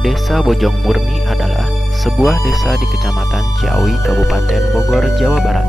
Desa Bojong Murni adalah sebuah desa di Kecamatan Ciawi, Kabupaten Bogor, Jawa Barat.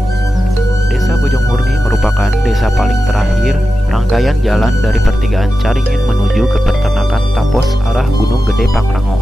Desa Bojong Murni merupakan desa paling terakhir rangkaian jalan dari pertigaan Caringin menuju ke peternakan Tapos arah Gunung Gede Pangrango.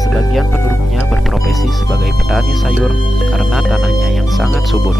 Sebagian penduduknya berprofesi sebagai petani sayur karena tanahnya yang sangat subur.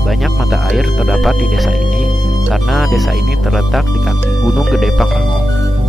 Banyak mata air terdapat di desa ini karena desa ini terletak di kaki Gunung Gede Pangrango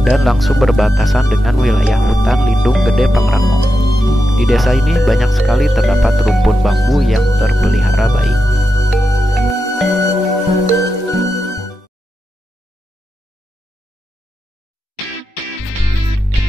dan langsung berbatasan dengan wilayah hutan lindung Gede Pangrango. Di desa ini banyak sekali terdapat rumpun bambu yang terpelihara baik.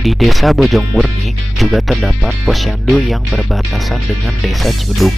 Di desa Bojong Murni juga terdapat posyandu yang berbatasan dengan desa Cudung.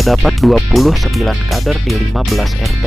Terdapat 29 kader di 15 RT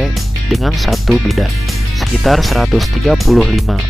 dengan satu bidan sekitar 135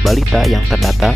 balita yang terdata,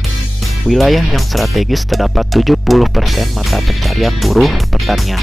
wilayah yang strategis terdapat 70% mata pencarian buruh pertanian.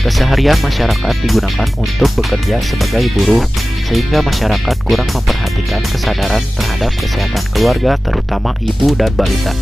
Keseharian masyarakat digunakan untuk bekerja sebagai buruh, sehingga masyarakat kurang memperhatikan kesadaran terhadap kesehatan keluarga, terutama ibu dan balita.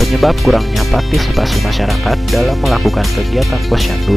Penyebab kurangnya partisipasi masyarakat dalam melakukan kegiatan posyandu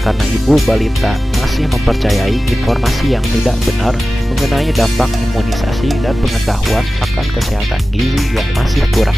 karena ibu balita masih mempercayai informasi yang tidak benar mengenai dampak imunisasi dan pengetahuan akan kesehatan gizi yang masih kurang.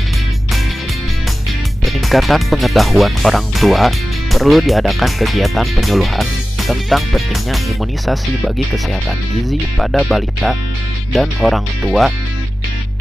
Peningkatan pengetahuan orang tua perlu diadakan kegiatan penyuluhan tentang pentingnya imunisasi bagi kesehatan gizi pada balita dan orang tua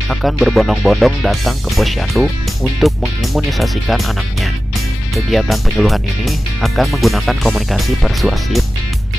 akan berbondong-bondong datang ke posyandu untuk mengimunisasikan anaknya. Kegiatan penyuluhan ini akan menggunakan komunikasi persuasif.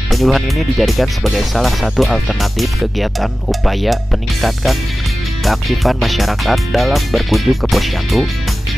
Penyuluhan ini dijadikan sebagai salah satu alternatif kegiatan upaya peningkatkan keaktifan masyarakat dalam berkunjung ke posyandu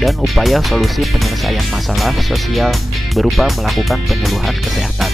dan upaya solusi penyelesaian masalah sosial berupa melakukan penyuluhan kesehatan.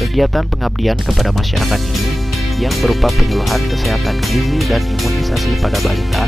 Kegiatan pengabdian kepada masyarakat ini yang berupa penyuluhan kesehatan gizi dan imunisasi pada balita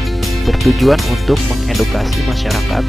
bertujuan untuk mengedukasi masyarakat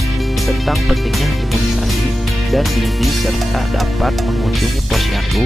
tentang pentingnya imunisasi dan gizi serta dapat mengunjungi posyandu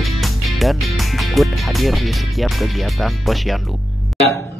dan ikut hadir di setiap kegiatan posyandu.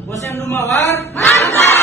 Posyandu Mawar, mantap!